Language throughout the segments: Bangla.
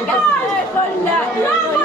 Gel kolla.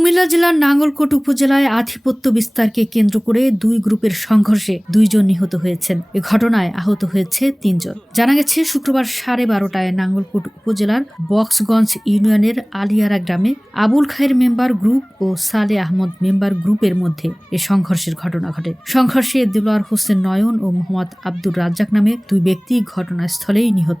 কুমিল্লা জেলার নাঙ্গলকোট উপজেলায় আধিপত্য বিস্তারকে কেন্দ্র করে দুই গ্রুপের সংঘর্ষে দুইজন নিহত হয়েছেন। এ ঘটনায় আহত হয়েছে তিনজন। জানা গেছে, শুক্রবার সাড়ে বারোটায় নাঙ্গলকোট উপজেলার বক্সগঞ্জ ইউনিয়নের আলিয়ারা গ্রামে আবুল খায়ের মেম্বার গ্রুপ ও সালে আহমদ মেম্বার গ্রুপের মধ্যে এ সংঘর্ষের ঘটনা ঘটে। সংঘর্ষে দিলওয়ার হোসেন নয়ন ও মোহাম্মদ আব্দুর রাজ্জাক নামে দুই ব্যক্তি ঘটনাস্থলেই নিহত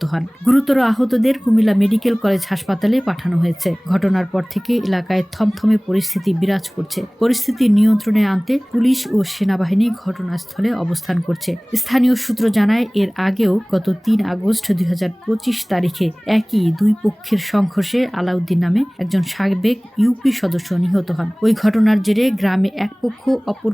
হন। গুরুতর আহতদের কুমিল্লা মেডিকেল কলেজ হাসপাতালে পাঠানো হয়েছে। ঘটনার পর থেকে এলাকায় থমথমে পরিস্থিতি বিরাজ করছে। পরিস্থিতি নিয়ন্ত্রণে আনতে পুলিশ ও সেনাবাহিনী ঘটনাস্থলে অবস্থান করছে। স্থানীয় সূত্র জানায়, এর আগেও গত তিন আগস্ট দুই তারিখে একই দুই পক্ষের সংঘর্ষে আলাউদ্দিন নামে একজন সাবেক ইউপি সদস্য নিহত হন। ওই ঘটনার জেরে গ্রামে এক পক্ষ অপর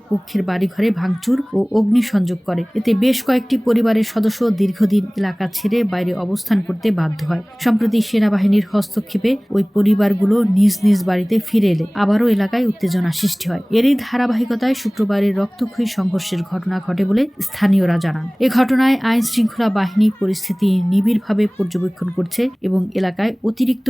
পক্ষের বাড়িঘরে ভাঙচুর ও অগ্নিসংযোগ করে। এতে বেশ কয়েকটি পরিবারের সদস্য দীর্ঘদিন এলাকা ছেড়ে বাইরে অবস্থান করতে বাধ্য হয়। সম্প্রতি সেনাবাহিনীর হস্তক্ষেপে ওই পরিবারগুলো নিজ নিজ বাড়িতে ফিরে এলে। আবারও এলাকায় উত্তেজনা সৃষ্টি হয়। এরই ধারাবাহিকতায় শুক্রবারের রক্তক্ষয়ী সংঘর্ষের ঘটনা ঘটে বলে স্থানীয়রা জানান। এ ঘটনায় আইন শৃঙ্খলা বাহিনী পরিস্থিতি নিবিড়ভাবে পর্যবেক্ষণ করছে এবং এলাকায় অতিরিক্ত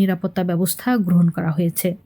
নিরাপত্তা ব্যবস্থা গ্রহণ করা হয়েছে।